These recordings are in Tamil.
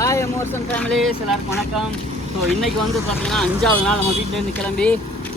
ஹாய் எமோர்சன் ஃபேமிலிஸ் எல்லாருக்கும் வணக்கம். ஸோ இன்றைக்கி வந்து பார்த்திங்கன்னா அஞ்சாவது நாள் நம்ம வீட்டிலேருந்து கிளம்பி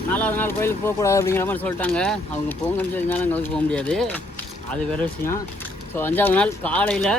நாலாவது நாள் கோயிலுக்கு போகக்கூடாது அப்படிங்கிற மாதிரி சொல்லிட்டாங்க. அவங்க போங்கன்னு தெரிஞ்சாலும் எங்களுக்கு போக முடியாது. அது வேறு விஷயம். ஸோ அஞ்சாவது நாள் காலையில்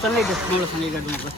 சன்லைட் நம்மள சன்லைட் கட்டணும்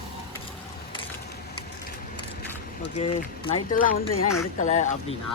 ஓகே நைட்டெல்லாம் வந்து ஏன் எடுக்கலை அப்படின்னா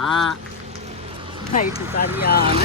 நைட்டு சரியான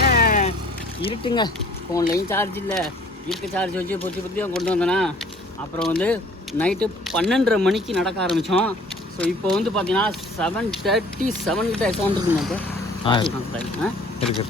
இருட்டுங்க. ஃபோன்லையும் சார்ஜ் இல்லை. இருக்க சார்ஜ் வச்சு பொத்தி பொத்தி கொண்டு வந்தேன்னா அப்புறம் வந்து நைட்டு பன்னெண்டரை மணிக்கு நடக்க ஆரம்பித்தோம் ஸோ இப்போ வந்து பார்த்தீங்கன்னா செவன் தேர்ட்டி செவன் கிட்ட செவன் இருக்குங்க இருக்கு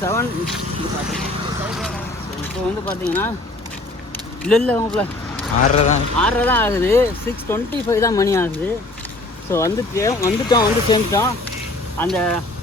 செவன் இப்போ வந்து பார்த்தீங்கன்னா இல்லை இல்லை உங்களை. ஆறரை தான். ஆறரை தான் ஆகுது. சிக்ஸ் டுவெண்ட்டி ஃபைவ் தான் மணி ஆகுது. ஸோ வந்து வந்துட்டோம் வந்து சேர்ந்துட்டோம். அந்த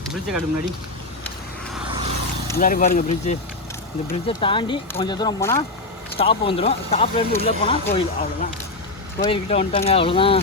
பிரிட்ஜை காட்டு முன்னாடி. எல்லாரும் பாருங்கள் பிரிட்ஜு இந்த பிரிட்ஜை தாண்டி கொஞ்சம் தூரம் போனால் ஸ்டாப் வந்துடும் ஸ்டாப்லேருந்து உள்ளே போனால் கோயில். அவ்வளோதான் கோயில்கிட்ட வந்துட்டாங்க அவ்வளோதான்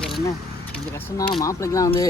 வேறு என்ன? கொஞ்சம் கஷ்டம்தான். மாப்பிள்ளைக்கெலாம் வந்து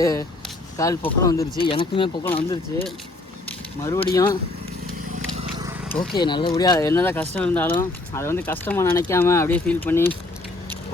கால் பொக்கலம் வந்துருச்சு. எனக்குமே பொக்கலம் வந்துருச்சு. மறுபடியும் ஓகே நல்லபடியாக என்னதான் கஷ்டம் இருந்தாலும் அதை வந்து கஷ்டமாக நினைக்காம அப்படியே ஃபீல் பண்ணி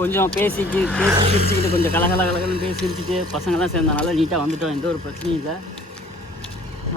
கொஞ்சம் பேசிக்கி பேசி சிரிச்சுக்கிட்டு கொஞ்சம் கலகல கலகலன்னு பேசி சிரிச்சுட்டு பசங்கள்லாம் சேர்ந்தனால நீட்டாக வந்துட்டோம். எந்த ஒரு பிரச்சனையும் இல்லை.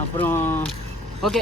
அப்புறம் ஓகே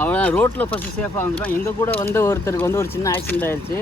அவ்வளோ ரோட்டில் ஃபஸ்ட்டு சேஃபாக வந்துட்டோம். எங்கள் கூட வந்து ஒருத்தருக்கு வந்து ஒரு சின்ன ஆக்சிடென்ட் ஆயிடுச்சு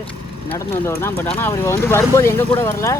நடந்து வந்தவர் தான். பட் ஆனால் அவர் வந்து வரும்போது எங்கள் கூட வரல.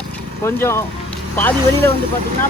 கொஞ்சம் பாதி வழியில் வந்து பார்த்திங்கன்னா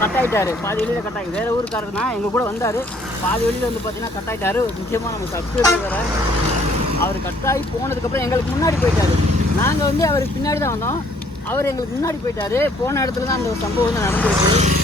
கட் ஆகிட்டாரு பாதி வழியில் கட் ஆகி வேறு ஊருக்காரர் தான். எங்கள் கூட வந்தார். பாதி வழியில் வந்து பார்த்திங்கன்னா கட் ஆகிட்டாரு முக்கியமாக நம்ம சப்ஸ்கிரைபர் வேறு. அவர் கட் ஆகி போனதுக்கப்புறம் எங்களுக்கு முன்னாடி போயிட்டார். நாங்கள் வந்து அவருக்கு பின்னாடி தான் வந்தோம். அவர் எங்களுக்கு முன்னாடி போயிட்டார். போன இடத்துல தான் அந்த ஒரு சம்பவம் வந்து நடந்துருக்கு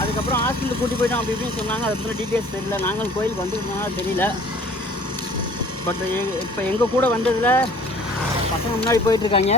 அதுக்கப்புறம் ஹாஸ்பிட்டலுக்கு கூட்டி போயிட்டோம் அப்படி இப்படின்னு சொன்னாங்க. அதை பற்றி டீட்டெயில்ஸ் தெரியல. நாங்கள் கோயிலுக்கு வந்துருந்தோம்னா தெரியல. பட் இப்போ எங்கள் கூட வந்ததில் பசங்க முன்னாடி போயிட்டுருக்காங்க.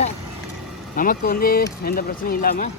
நமக்கு வந்து எந்த பிரச்சனையும் இல்லாமல்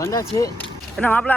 வந்தாச்சு. என்ன மாப்பிள்ள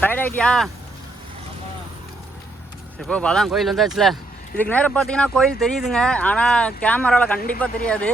டயர்ட் ஆகிட்டியா இப்போ அதான் கோயில் வந்தாச்சுல. இதுக்கு நேரம் பார்த்தீங்கன்னா கோயில் தெரியுதுங்க. ஆனால் கேமராவில் கண்டிப்பாக தெரியாது.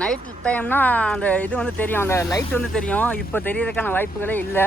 நைட் டைம்னா அந்த இது வந்து தெரியும். அந்த லைட் வந்து தெரியும். இப்போ தெரியறதுக்கான வாய்ப்புகளே இல்லை.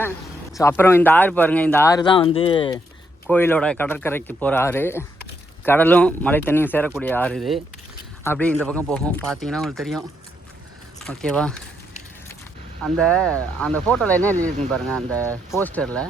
ஸோ அப்புறம் இந்த ஆறு பாருங்கள் இந்த ஆறு தான் வந்து கோயிலோட கடற்கரைக்கு போகிற ஆறு. கடலும் மழை தண்ணியும் சேரக்கூடிய ஆறு இது. அப்படியே இந்த பக்கம் போகும். பார்த்தீங்கன்னா உங்களுக்கு தெரியும். ஓகேவா? அந்த அந்த ஃபோட்டோவில் என்ன எழுதியிருக்குன்னு பாருங்கள் அந்த போஸ்டரில்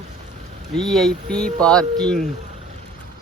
விஐபி பார்க்கிங்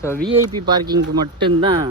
ஸோ விஐபி பார்க்கிங்க்கு மட்டும்தான்.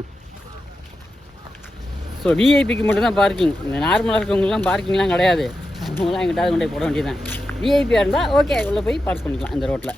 ஸோ விஐபிக்கு மட்டும்தான் பார்க்கிங் இந்த நார்மலாக இருக்கவங்கலாம் பார்க்கிங்லாம் கிடையாது. அவங்களாம் எங்கிட்டாவது கொண்டு போய் போட வேண்டியதான் விஐபியாக இருந்தால் ஓகே உள்ளே போய் பார்க் பண்ணிக்கலாம் இந்த ரோட்டில்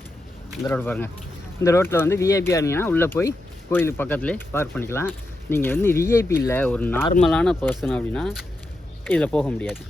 இந்த ரோடு பாருங்கள் இந்த ரோட்டில் வந்து விஐபியாக இருந்தீங்கன்னா உள்ளே போய் கோயிலுக்கு பக்கத்துலேயே பார்க் பண்ணிக்கலாம். நீங்கள் வந்து விஐபி இல்லை ஒரு நார்மலான பர்சன் அப்படின்னா இதில் போக முடியாது.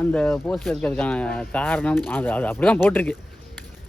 அந்த போஸ்ட்டில் இருக்கிறதுக்கான காரணம் அது அது அப்படி தான் போட்டிருக்கு.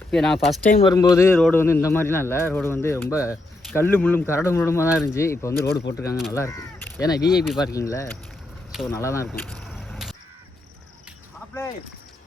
இப்போ நான் ஃபஸ்ட் டைம் வரும்போது ரோடு வந்து இந்த மாதிரிலாம் இல்லை. ரோடு வந்து ரொம்ப கல் முள்ளும் கரடு முள்ளுமாக தான் இருந்துச்சு. இப்போ வந்து ரோடு போட்டிருக்காங்க. நல்லா இருக்கு. ஏன்னா விஐபி பார்க்கிங்கில் ஸோ நல்லா தான் இருக்கும்.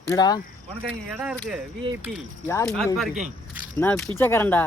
என்னடா? உனக்கு இடம் இருக்கு. விஐபி யார்? பார்க்கிங் நான் பிச்சைக்காரன்டா.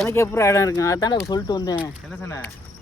எனக்கு எப்போ இடம் இருக்கு. அதான் இப்ப சொல்லிட்டு வந்தேன். என்ன சொன்ன?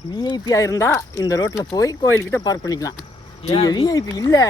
விஐபியாக இருந்தால் இந்த ரோட்டில் போய் கோயில்கிட்ட பார்க் பண்ணிக்கலாம். நீங்கள் விஐபி இல்லை.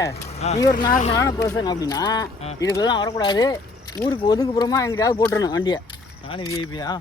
நீ ஒரு நார்மலான பர்சன் அப்படின்னா ஆ. இதுக்குள்ளலாம் வரக்கூடாது. ஊருக்கு ஒதுக்குப்புறமா எங்கிட்டாவது போட்டுறணும் வண்டியை. நானும் விஐபியா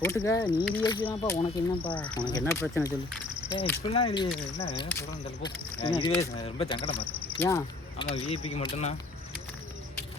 போட்டுக்க. நீ விஐபி தான்ப்பா. உனக்கு என்னப்பா? உனக்கு என்ன பிரச்சனை சொல்லு. ஏ இப்படிலாம் இது என்ன? சொல்கிறேன் இதுவே ரொம்ப சங்கடமா இருக்கு. ஏன்? ஆமாம் விஐபிக்கு மட்டும்தான்.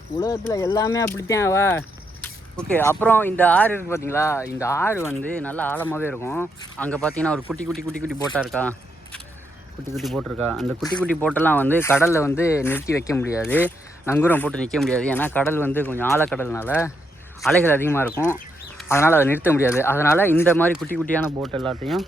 உலகத்தில் எல்லாமே அப்படித்தான் வா. ஓகே அப்புறம் இந்த ஆறு இருக்குது பார்த்தீங்களா இந்த ஆறு வந்து நல்லா ஆழமாகவே இருக்கும். அங்கே பார்த்தீங்கன்னா ஒரு குட்டி குட்டி குட்டி குட்டி போட்டாக இருக்கா? குட்டி குட்டி போட்டிருக்கா? அந்த குட்டி குட்டி போட்டெல்லாம் வந்து கடலில் வந்து நிறுத்தி வைக்க முடியாது. நங்கூரம் போட்டு நிற்க முடியாது. ஏன்னா கடல் வந்து கொஞ்சம் ஆழக்கடல்னால அலைகள் அதிகமாக இருக்கும். அதனால் அதை நிறுத்த முடியாது. அதனால் இந்த மாதிரி குட்டி குட்டியான போட் எல்லாத்தையும்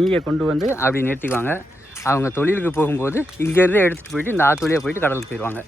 இங்கே கொண்டு வந்து அப்படி நிறுத்திக்குவாங்க. அவங்க தொழிலுக்கு போகும்போது இங்கேருந்தே எடுத்துகிட்டு போயிட்டு இந்த ஆத்தொழியாக போயிட்டு கடலுக்கு போயிடுவாங்க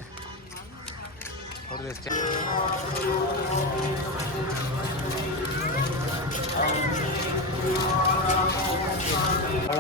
ஒரு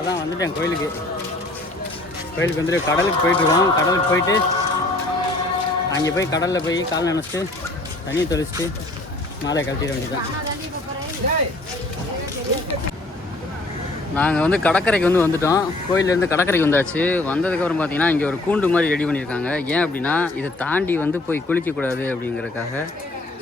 அவ்வளோதான் வந்துட்டேன் கோயிலுக்கு. கோயிலுக்கு வந்துட்டு கடலுக்கு போயிட்டுருக்கோம். கடலுக்கு போயிட்டு அங்கே போய் கடலில் போய் கால் நினச்சிட்டு தண்ணியை தொலைச்சிட்டு மாலை கழட்டிட வேண்டியதான் நாங்கள் வந்து கடற்கரைக்கு வந்து வந்துட்டோம். கோயிலேருந்து கடற்கரைக்கு வந்தாச்சு. வந்ததுக்கப்புறம் பார்த்தீங்கன்னா இங்கே ஒரு கூண்டு மாதிரி ரெடி பண்ணியிருக்காங்க. ஏன் அப்படின்னா இதை தாண்டி வந்து போய் குளிக்கக்கூடாது அப்படிங்கிறதுக்காக.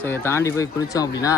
ஸோ இதை தாண்டி போய் குளித்தோம் அப்படின்னா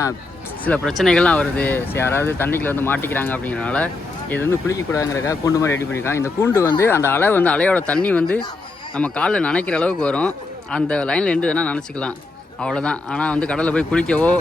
சில பிரச்சனைகள்லாம் வருது. சரி யாராவது தண்ணிக்குள்ளே வந்து மாட்டிக்கிறாங்க அப்படிங்கிறனால இது வந்து குளிக்கக்கூடாதுங்கிறக்காக கூண்டு மாதிரி ரெடி பண்ணியிருக்காங்க. இந்த கூண்டு வந்து அந்த அலை வந்து அலையோட தண்ணி வந்து நம்ம காலில் நனைக்கிற அளவுக்கு வரும். அந்த லைனில் நின்று வேணால் நினச்சிக்கலாம். அவ்வளோதான் ஆனால் வந்து கடலில் போய் குளிக்கவோ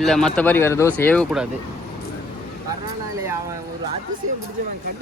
இல்லை மற்ற மாதிரி வேறு எதுவும் செய்யவே கூடாது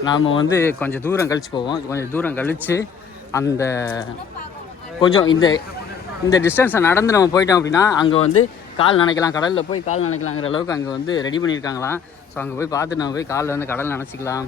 நாம் வந்து கொஞ்சம் தூரம் கழித்து போவோம். கொஞ்சம் தூரம் கழித்து அந்த கொஞ்சம் இந்த இந்த டிஸ்டன்ஸை நடந்து நம்ம போயிட்டோம் அப்படின்னா அங்கே வந்து கால் நினைக்கலாம். கடலில் போய் கால் நினைக்கலாங்கிற அளவுக்கு அங்கே வந்து ரெடி பண்ணியிருக்காங்களாம். ஸோ அங்கே போய் பார்த்து நம்ம போய் காலில் வந்து கடல் நினச்சிக்கலாம்.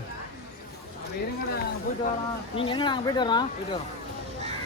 போயிட்டு வரோம் நீங்கள் எங்கே நாங்கள் போயிட்டு வரோம்? போயிட்டு வரோம்.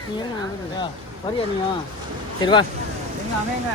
நீங்கள் எங்கே நாங்கள் போயிட்டு வரோம்? வரியா நீங்கள் சரி வா. எங்க அமையங்க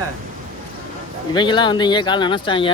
இவங்கெல்லாம் வந்து இங்கே கால் நினச்சிட்டாங்க.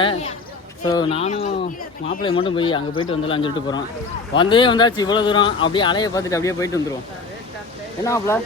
ஸோ நானும் மாப்பிள்ளைய மட்டும் போய் அங்கே போயிட்டு வந்துடலாம்னு சொல்லிட்டு போகிறோம் வந்தே வந்தாச்சு இவ்வளோ தூரம். அப்படியே அலையை பார்த்துட்டு அப்படியே போயிட்டு வந்துடுவோம் என்ன மாப்பிள்ள?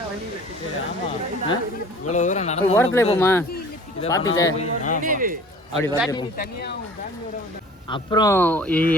இவ்வளவு தூரம் நடந்து ஓரத்துல போமா பார்த்துட்டே அப்படி பார்த்துட்டு அப்புறம்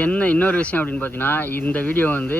என்ன இன்னொரு விஷயம் அப்படின்னு பார்த்தீங்கன்னா இந்த வீடியோ வந்து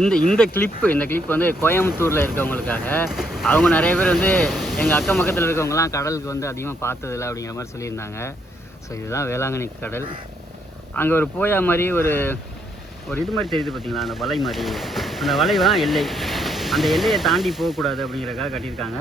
இந்த இந்த கிளிப்பு இந்த கிளிப் வந்து கோயம்புத்தூரில் இருக்கவங்களுக்காக அவங்க நிறைய பேர் வந்து எங்கள் அக்கம் பக்கத்தில் இருக்கவங்கலாம் கடலுக்கு வந்து அதிகமாக பார்த்ததில்ல அப்படிங்கிற மாதிரி சொல்லியிருந்தாங்க. ஸோ இதுதான் வேளாங்கண்ணி கடல். அங்கே ஒரு போயா மாதிரி ஒரு ஒரு இது மாதிரி தெரியுது பார்த்தீங்களா அந்த வலை மாதிரி. அந்த வலை தான் எல்லை. அந்த எல்லையை தாண்டி போகக்கூடாது அப்படிங்கிறக்காக கட்டியிருக்காங்க.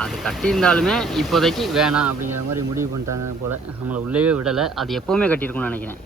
அது கட்டியிருந்தாலுமே இப்போதைக்கு வேணாம் அப்படிங்கிற மாதிரி முடிவு பண்ணிட்டாங்க போல். நம்மளை உள்ளேயே விடலை. அது எப்போவுமே கட்டியிருக்கும்னு நினைக்கிறேன்.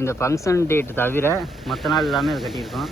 இந்த ஃபங்க்ஷன் டேட் தவிர மற்ற நாள் எல்லாமே அது கட்டியிருக்கோம்.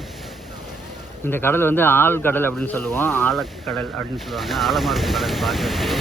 இந்த கடல் வந்து ஆள் கடல் அப்படின்னு சொல்லுவோம். ஆழக்கடல் அப்படின்னு சொல்லுவாங்க. ஆழமாக இருக்கும் கடல் பார்க்கறதுக்கு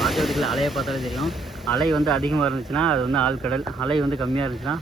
பார்க்கறதுக்குள்ள அலையை பார்த்தாலே தெரியும். அலை வந்து அதிகமாக இருந்துச்சுன்னா அது வந்து ஆழ்கடல் அலை வந்து கம்மியாக இருந்துச்சுன்னா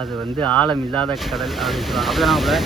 அது வந்து ஆழம் இல்லாத கடல் அப்படின்னு சொல்லுவாங்க. அப்படிதான் அவ்வளோ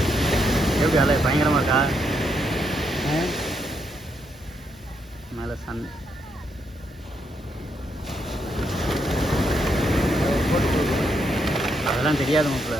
எப்படி அலை? பயங்கரமாக இருக்கா? சன் அதெல்லாம் தெரியாது மாப்பிள்ள.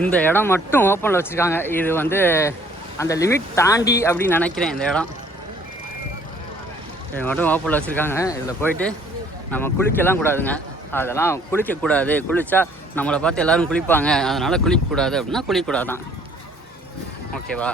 இந்த இடம் மட்டும் ஓப்பனில் வச்சுருக்காங்க. இது வந்து அந்த லிமிட் தாண்டி அப்படின்னு நினைக்கிறேன் இந்த இடம். இது மட்டும் ஓப்பனில் வச்சுருக்காங்க. இதில் போயிட்டு நம்ம குளிக்கலாம் கூடாதுங்க. அதெல்லாம் குளிக்கக்கூடாது குளித்தா நம்மளை பார்த்து எல்லோரும் குளிப்பாங்க. அதனால் குளிக்கக்கூடாது அப்படின்னா குளிக்கக்கூடாதான் ஓகேவா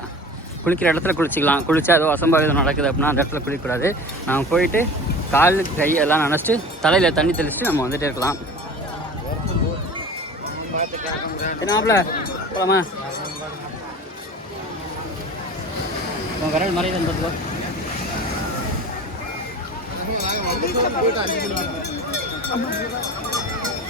குளிக்கிற இடத்துல குளிச்சிக்கலாம். குளிச்சா ஏதோ அசம்பாவிதம் நடக்குது அப்படின்னா அந்த இடத்துல குளிக்கக்கூடாது. நம்ம போயிட்டு கால் கை எல்லாம் நினச்சிட்டு தலையில் தண்ணி தெளிச்சுட்டு நம்ம வந்துட்டே இருக்கலாம். என்னாப்ல போலாமா? உன் விரல் மறையுது அந்த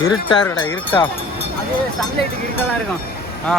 இருட்டா இருக்கடா இருட்டா. அது சன்லைட்டுக்கு இருக்கும். ஆ.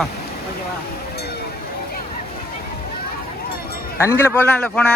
ஓகேவா தண்ணிக்குள்ள போடலாம் இல்லை போன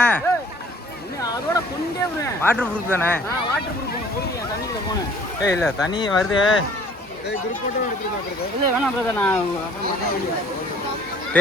அதோட கொண்டே வாட்டர் ப்ரூஃப் தானே? நான் வாட்டர் ப்ரூஃப் போய் தண்ணிக்குள்ள போனேன் ஏய் இல்லை தண்ணி வருது.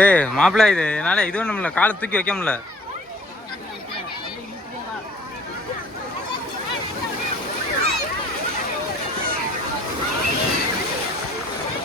ஏய் மாப்பிள்ள இது. என்னால் இதுவும் நம்மள காலை தூக்கி வைக்க முடியல.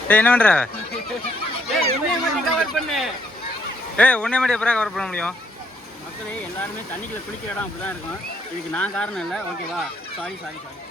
ஏய் என்ன பண்ற? ஏய், உன்னை மட்டும் எப்பறம் கவர் பண்ண முடியும்? மக்களே எல்லாருமே தண்ணிக்குள்ள குளிக்கிற இடம் அப்படி தான் இருக்கும். இதுக்கு நான் காரணம் இல்லை. ஓகேவா சாரி சாரி சாரி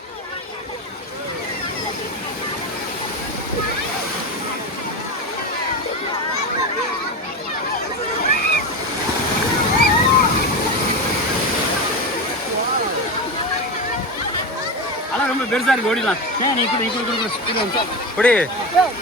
ரொம்ப பெருசா இருக்கு ஓடிடலாம். ஏன் நீ நீ கூட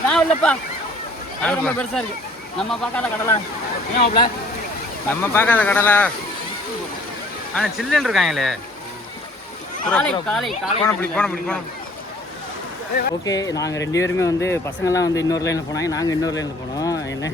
நான் இல்லப்பா. ரொம்ப பெருசா இருக்கு. நம்ம பார்க்காத கடலா? ஏன் மாப்ள நம்ம பார்க்காத கடலா? ஆனால் சில்லுன்னு இருக்காங்களே. ஓகே நாங்கள் ரெண்டு பேருமே வந்து பசங்கள்லாம் வந்து இன்னொரு லைனில் போனாங்க. நாங்கள் இன்னொரு லைனில் போனோம். என்ன?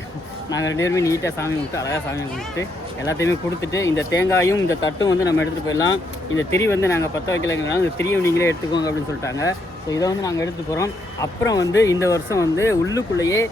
நாங்கள் ரெண்டு பேருமே நீட்டாக சாமி கும்பிட்டு அழகாக சாமி கும்பிட்டு எல்லாத்தையுமே கொடுத்துட்டு இந்த தேங்காயும் இந்த தட்டும் வந்து நம்ம எடுத்துகிட்டு போயிடலாம். இந்த திரி வந்து நாங்கள் பற்ற வைக்கலைங்கிறனால இந்த திரியை நீங்களே எடுத்துக்கோங்க அப்படின்னு சொல்லிட்டாங்க. ஸோ இதை வந்து நாங்கள் எடுத்துட்டு போகிறோம் அப்புறம் வந்து இந்த வருஷம் வந்து உள்ளுக்குள்ளேயே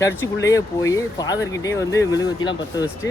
சர்ச்சுக்குள்ளேயே போய் ஃபாதர்கிட்டே வந்து மெழுகுவத்திலாம் பற்ற வச்சுட்டு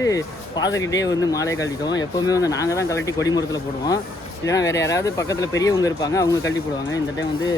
ஃபாதர்கிட்டே வந்து மாலையை கழட்டிட்டோம் எப்போவுமே வந்து நாங்கள் தான் கழட்டி கொடிமரத்தில் போடுவோம். இல்லைன்னா வேறு யாராவது பக்கத்தில் பெரியவங்க இருப்பாங்க அவங்க கழட்டி போடுவாங்க. இந்த டைம் வந்து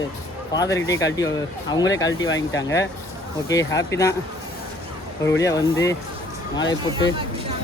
ஃபாதர்கிட்டே கழட்டி அவங்களே கழட்டி வாங்கிட்டாங்க. ஓகே ஹாப்பி தான். ஒரு வழியாக வந்து மாலையை போட்டு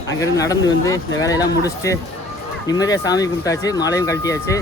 அங்கேருந்து நடந்து வந்து இந்த வேலையெல்லாம் முடிச்சுட்டு நிம்மதியாக சாமி கும்பிட்டாச்சு மாலையும் கழட்டியாச்சு.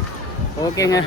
ஓகேங்க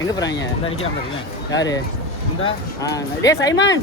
எங்கே போகிறாங்க யார்? இந்த. ஆ டே சைமான்!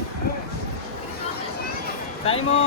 டைமோ.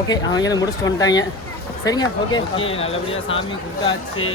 ஓகே அவங்களும் முடிச்சுட்டு வந்துட்டாங்க. சரிங்க ஓகே. ஓகே நல்லபடியாக சாமி கும்பிட்டாச்சு.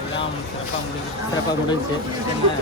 எல்லாம் சிறப்பாக முடிஞ்சு சிறப்பாக என்ன?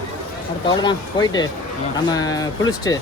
அடுத்த அவ்வளோதான் போயிட்டு நம்ம குளிச்சுட்டு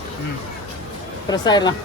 ஃப்ரெஷ் ஆயிடலாம்.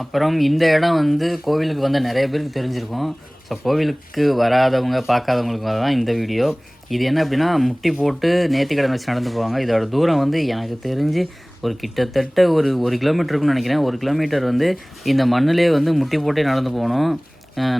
அப்புறம் இந்த இடம் வந்து கோவிலுக்கு வந்த நிறைய பேருக்கு தெரிஞ்சிருக்கும். ஸோ கோவிலுக்கு வராதவங்க பார்க்காதவங்களுக்கு தான் இந்த வீடியோ. இது என்ன அப்படின்னா முட்டி போட்டு நேர்த்திக்கடன் வச்சு நடந்து போவாங்க. இதோட தூரம் வந்து எனக்கு தெரிஞ்சு ஒரு கிட்டத்தட்ட ஒரு ஒரு கிலோமீட்டருக்குன்னு நினைக்கிறேன். ஒரு கிலோமீட்டர் வந்து இந்த மண்ணிலே வந்து முட்டி போட்டே நடந்து போகணும்.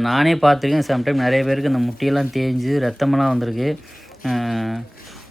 நானே பார்த்துருக்கேன். சம்டைம் நிறைய பேருக்கு அந்த முட்டியெல்லாம் தேஞ்சு ரத்தமெல்லாம் வந்திருக்கு.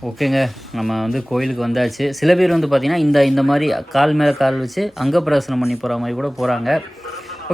ஓகேங்க. நம்ம வந்து கோயிலுக்கு வந்தாச்சு. சில பேர் வந்து பார்த்திங்கன்னா இந்த இந்த மாதிரி கால் மேலே கால் வச்சு அங்கே பிரசனம் பண்ணி போகிற மாதிரி கூட போகிறாங்க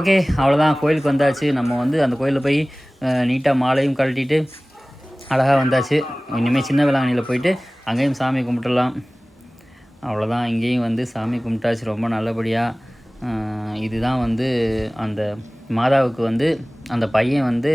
ஓகே அவ்வளோதான் கோயிலுக்கு வந்தாச்சு. நம்ம வந்து அந்த கோயிலில் போய் நீட்டாக மாலையும் கழட்டிட்டு அழகாக வந்தாச்சு. இனிமேல் சின்ன வேளாங்கண்ணியில் போயிட்டு அங்கேயும் சாமி கும்பிட்டுடலாம். அவ்வளோதான் இங்கேயும் வந்து சாமி கும்பிட்டாச்சு ரொம்ப நல்லபடியாக இதுதான் வந்து அந்த மாதாவுக்கு வந்து அந்த பையன் வந்து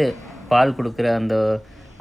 பால் கொடுக்குற அந்த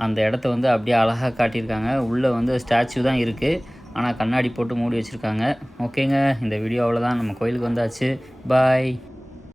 அந்த இடத்த வந்து அப்படியே அழகாக காட்டியிருக்காங்க. உள்ளே வந்து ஸ்டாச்சு தான் இருக்குது ஆனால் கண்ணாடி போட்டு மூடி வச்சுருக்காங்க. ஓகேங்க இந்த வீடியோ அவ்வளோதான் நம்ம கோயிலுக்கு வந்தாச்சு. பாய்.